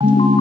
Woo!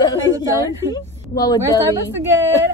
Well, with We're Deli, Starbucks again.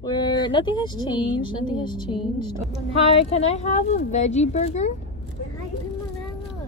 Where nothing has changed. Nothing has changed. Hi, can I have a veggie burger?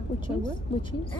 With cheese? With cheese?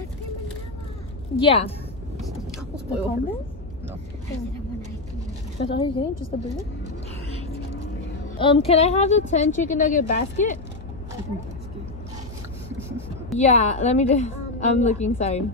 Yeah. The combo? No. That's all you're getting? Just a burger? Um, can I have the 10 chicken nugget basket? Yeah, let me just. I'm looking, sorry.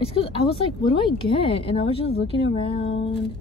It's because I was like, what do I get? And I was just looking around.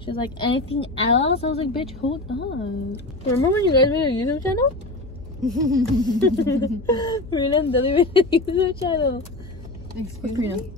She was like, anything else? I was like, bitch, hold on. Remember when you guys made a YouTube channel? Rena and Deli made a YouTube channel. Excuse Karina. me?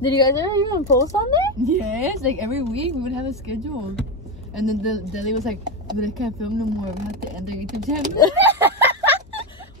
Did you guys ever even post on there? Yes, like every week we would have a schedule. And then the Deli was like, but I can't film no more. We have to end our YouTube channel.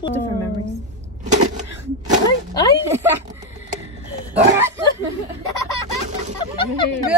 Different memories. I, I the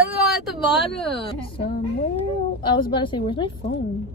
other one at the bottom. somewhere. I was about to say, where's my phone?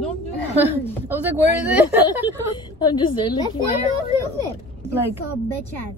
Don't do that. I was like, where is it? I'm just there looking. Like, Like- called bitch ass.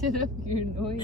Shut up, you're annoying.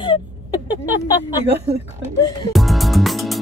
I got the corner.